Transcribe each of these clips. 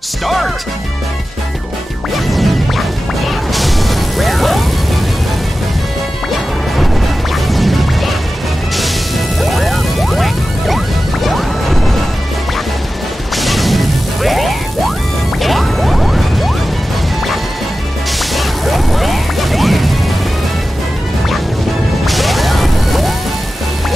Start!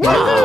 Woo!